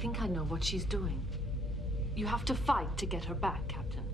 think I know what she's doing. You have to fight to get her back, Captain.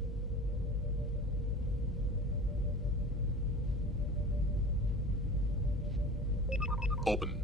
Open.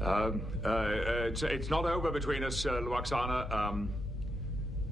Um, uh, uh, it's, it's not over between us, uh, Lwaxana. Um,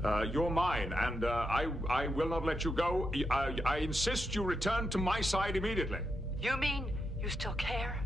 uh, you're mine, and uh, I, I will not let you go. I, I insist you return to my side immediately. You mean you still care?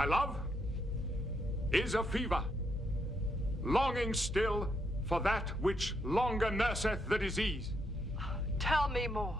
My love is a fever, longing still for that which longer nurseth the disease. Tell me more.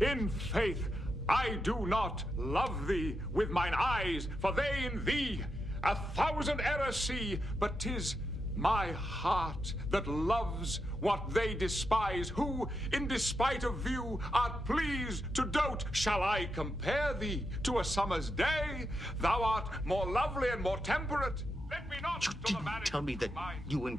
In faith, I do not love thee with mine eyes, for they in thee a thousand errors see, but 'tis my heart that loves what they despise, who, in despite of view, art pleased to dote. Shall I compare thee to a summer's day? Thou art more lovely and more temperate. Let me not You didn't tell me that you and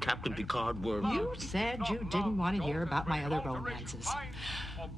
Captain Picard were. You said you didn't want to hear about my other romances.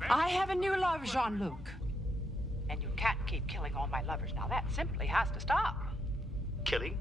I have a new love, Jean Luc. And you can't keep killing all my lovers. Now that simply has to stop. Killing?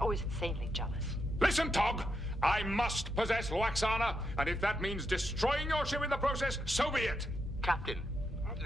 Oh, he's insanely jealous. Listen, Tog. I must possess Lwaxana, and if that means destroying your ship in the process, so be it. Captain,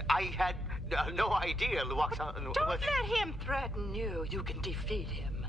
I had uh, no idea Lwaxana. Don't let him threaten you. You can defeat him.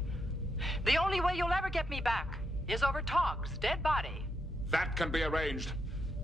The only way you'll ever get me back is over Tog's dead body. That can be arranged.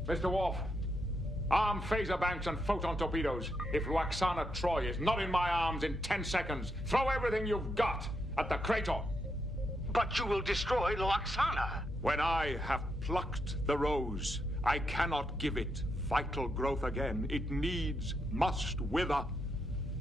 Mr. Worf, arm phaser banks and photon torpedoes. If Lwaxana Troi is not in my arms in ten seconds, throw everything you've got at the Krayton. But you will destroy Lwaxana. When I have plucked the rose, I cannot give it vital growth again. It needs, must wither.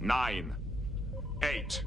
Nine. Eight.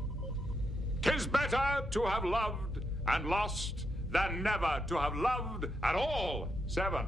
Tis better to have loved and lost than never to have loved at all. Seven.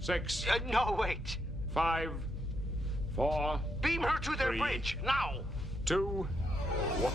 Six. Uh, no, wait. Five. Four. Beam her to their Three. bridge, now. Two. One.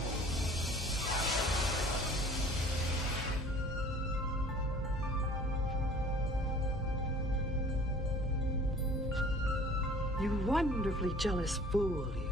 You wonderfully jealous fool, you.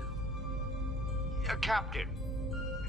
Uh, Captain,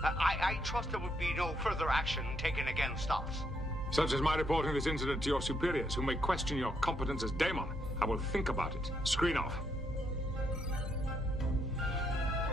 uh, I, I trust there would be no further action taken against us. Such as my reporting this incident to your superiors, who may question your competence as DaiMon. I will think about it. Screen off.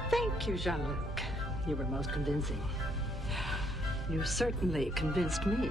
Thank you, Jean Luc. You were most convincing. You certainly convinced me.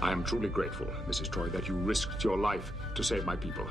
I am truly grateful, Mrs. Troi, that you risked your life to save my people.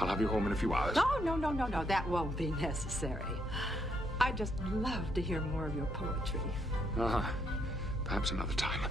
I'll have you home in a few hours. No, no, no, no, no. That won't be necessary. I'd just love to hear more of your poetry. Uh-huh. Perhaps another time.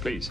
Please.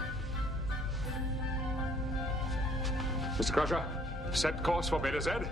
Mr. Crusher, set course for Betazed.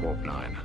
Warp 9.